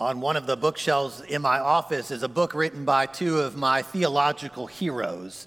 On one of the bookshelves in my office is a book written by two of my theological heroes,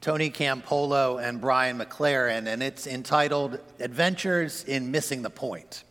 Tony Campolo and Brian McLaren, and it's entitled Adventures in Missing the Point.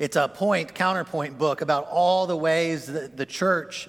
It's a point, counterpoint book about all the ways that the church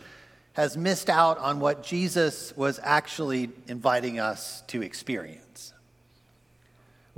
has missed out on what Jesus was actually inviting us to experience.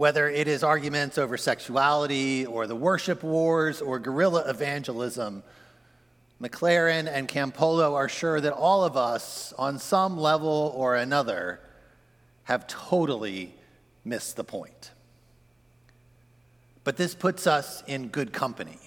Whether it is arguments over sexuality or the worship wars or guerrilla evangelism, McLaren and Campolo are sure that all of us, on some level or another, have totally missed the point. But this puts us in good company.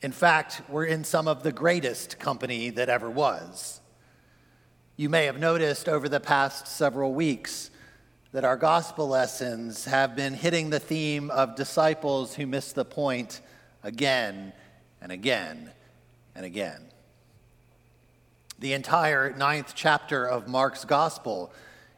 In fact, we're in some of the greatest company that ever was. You may have noticed over the past several weeks that our gospel lessons have been hitting the theme of disciples who miss the point again and again and again. The entire ninth chapter of Mark's gospel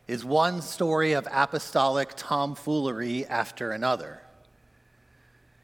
is one story of apostolic tomfoolery after another.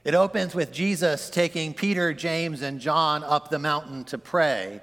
It opens with Jesus taking Peter, James, and John up the mountain to pray.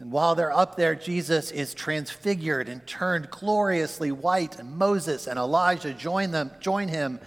And while they're up there, Jesus is transfigured and turned gloriously white, and Moses and Elijah join them, join him.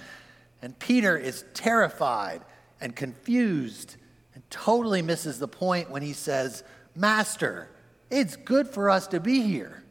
And Peter is terrified and confused and totally misses the point when he says, Master, it's good for us to be here.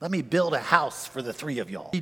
Let me build a house for the three of y'all.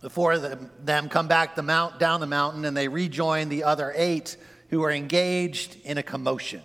The four of them come back the mount, down the mountain and they rejoin the other eight who are engaged in a commotion.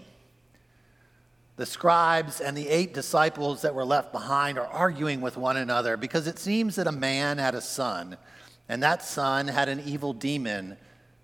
The scribes and the eight disciples that were left behind are arguing with one another because it seems that a man had a son, and that son had an evil demon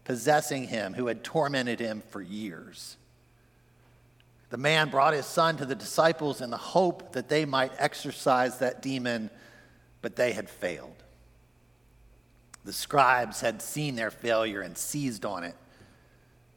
possessing him who had tormented him for years. The man brought his son to the disciples in the hope that they might exorcise that demon, but they had failed. The scribes had seen their failure and seized on it,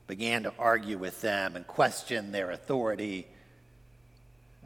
began to argue with them and question their authority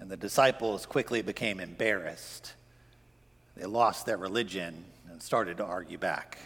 and the disciples quickly became embarrassed. They lost their religion and started to argue back.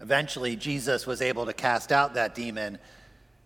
Eventually, Jesus was able to cast out that demon,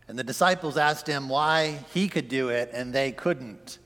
and the disciples asked him why he could do it and they couldn't.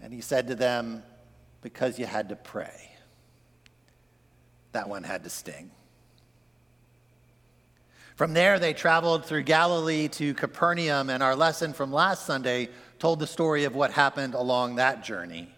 And he said to them, Because you had to pray. That one had to sting. From there, they traveled through Galilee to Capernaum, and our lesson from last Sunday told the story of what happened along that journey.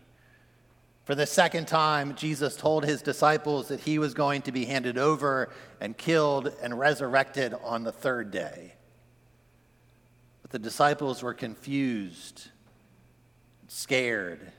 For the second time, Jesus told his disciples that he was going to be handed over and killed and resurrected on the third day. But the disciples were confused, scared.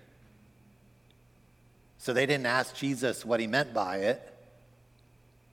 So they didn't ask Jesus what he meant by it.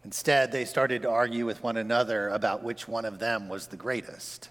Instead, they started to argue with one another about which one of them was the greatest.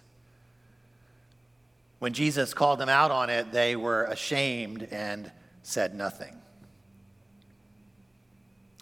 When Jesus called them out on it, they were ashamed and said nothing.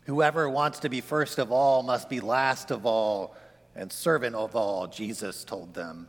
Whoever wants to be first of all must be last of all and servant of all, Jesus told them.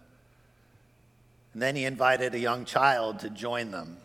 And then he invited a young child to join them.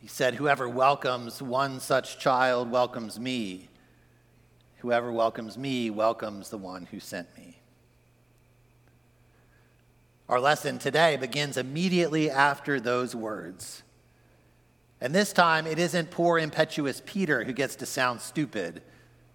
He said, Whoever welcomes one such child welcomes me. Whoever welcomes me welcomes the one who sent me. Our lesson today begins immediately after those words. And this time, it isn't poor, impetuous Peter who gets to sound stupid.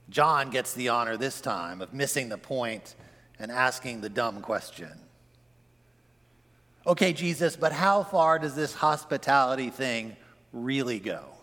John gets the honor this time of missing the point and asking the dumb question. Okay, Jesus, but how far does this hospitality thing really go?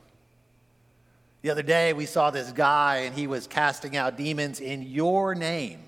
The other day, we saw this guy and he was casting out demons in your name.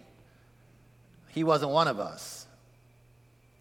He wasn't one of us.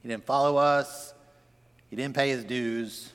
He didn't follow us, he didn't pay his dues,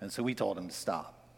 and so we told him to stop.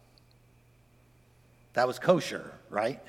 That was kosher, right?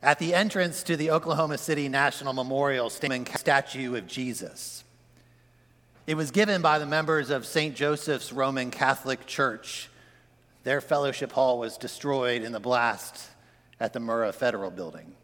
At the entrance to the Oklahoma City National Memorial statue of Jesus, it was given by the members of St. Joseph's Roman Catholic Church their fellowship hall was destroyed in the blast at the Murrah Federal Building.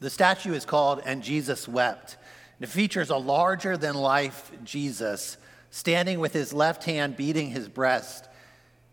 The statue is called And Jesus Wept. It features a larger than life Jesus standing with his left hand beating his breast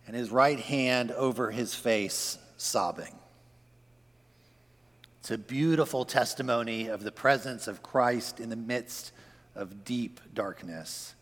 and his right hand over his face, sobbing. It's a beautiful testimony of the presence of Christ in the midst of deep darkness.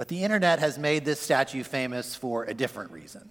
But the internet has made this statue famous for a different reason.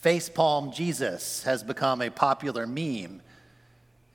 Facepalm Jesus has become a popular meme,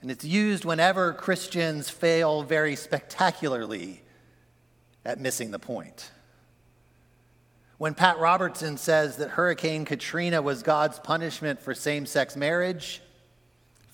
and it's used whenever Christians fail very spectacularly at missing the point. When Pat Robertson says that Hurricane Katrina was God's punishment for same sex marriage,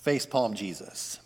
facepalm Jesus.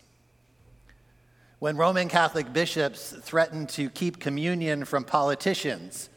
When Roman Catholic bishops threatened to keep communion from politicians,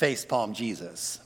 facepalm Jesus.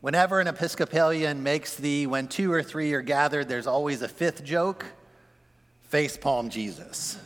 Whenever an Episcopalian makes the when two or three are gathered, there's always a fifth joke, facepalm Jesus.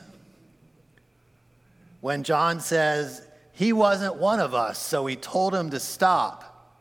When John says, he wasn't one of us, so he told him to stop,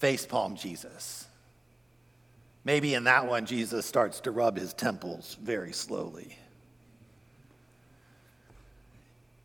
facepalm Jesus. Maybe in that one, Jesus starts to rub his temples very slowly.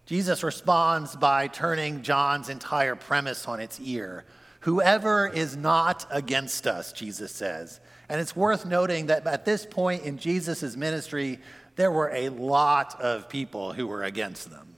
Jesus responds by turning John's entire premise on its ear. Whoever is not against us, Jesus says. And it's worth noting that at this point in Jesus' ministry, there were a lot of people who were against them.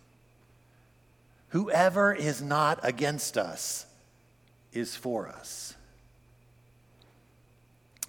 Whoever is not against us is for us.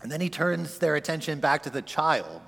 And then he turns their attention back to the child,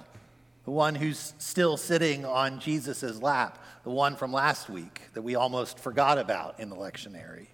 the one who's still sitting on Jesus' lap, the one from last week that we almost forgot about in the lectionary.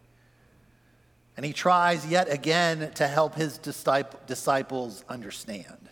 And he tries yet again to help his disciples understand.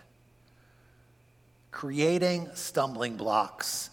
Creating stumbling blocks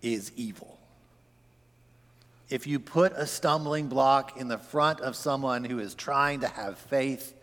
is evil. If you put a stumbling block in the front of someone who is trying to have faith,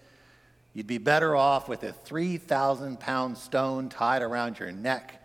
You'd be better off with a 3,000 pound stone tied around your neck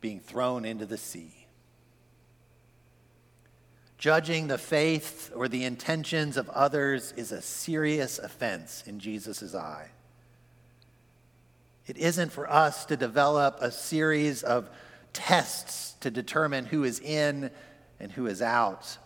being thrown into the sea. Judging the faith or the intentions of others is a serious offense in Jesus' eye. It isn't for us to develop a series of tests to determine who is in and who is out,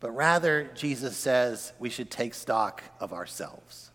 but rather, Jesus says we should take stock of ourselves.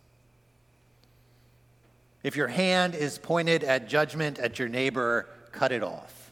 If your hand is pointed at judgment at your neighbor, cut it off.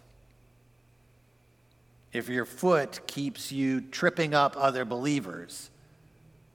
If your foot keeps you tripping up other believers,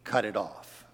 cut it off.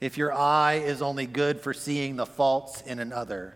If your eye is only good for seeing the faults in another,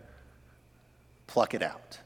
pluck it out.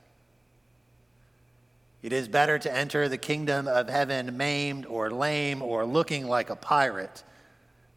It is better to enter the kingdom of heaven maimed or lame or looking like a pirate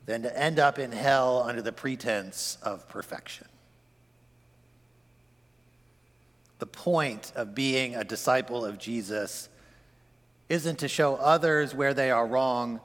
than to end up in hell under the pretense of perfection. The point of being a disciple of Jesus isn't to show others where they are wrong,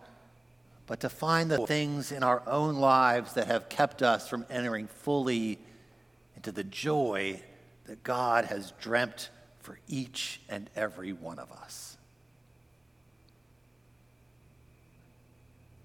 but to find the things in our own lives that have kept us from entering fully into the joy that God has dreamt for each and every one of us.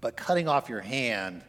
But cutting off your hand,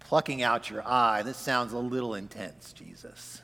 plucking out your eye, this sounds a little intense, Jesus.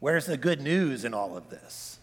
Where's the good news in all of this?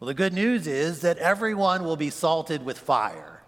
Well, the good news is that everyone will be salted with fire.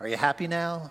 Are you happy now?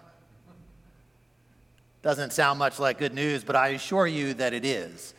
Doesn't sound much like good news, but I assure you that it is.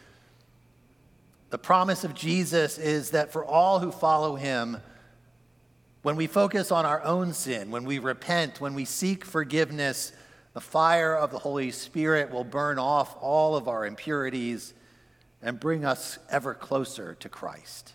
The promise of Jesus is that for all who follow him, when we focus on our own sin, when we repent, when we seek forgiveness, the fire of the Holy Spirit will burn off all of our impurities and bring us ever closer to Christ.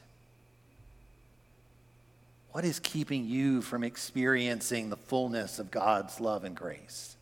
What is keeping you from experiencing the fullness of God's love and grace?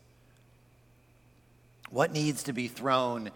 What needs to be thrown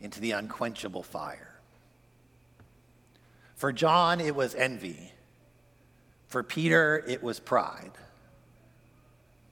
into the unquenchable fire? For John, it was envy. For Peter, it was pride.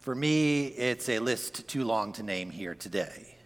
For me, it's a list too long to name here today.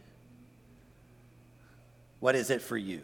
What is it for you?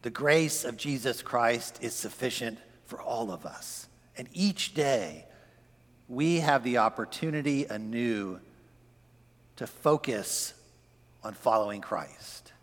The grace of Jesus Christ is sufficient for all of us. And each day, we have the opportunity anew to focus on following Christ,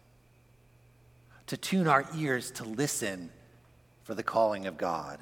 to tune our ears to listen for the calling of God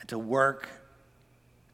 and to work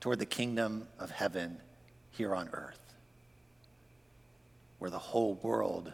toward the kingdom of heaven here on earth. where the whole world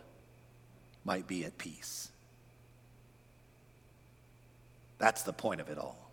might be at peace. That's the point of it all.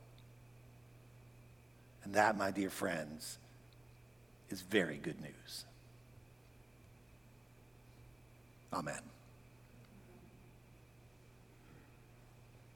And that, my dear friends, is very good news. Amen.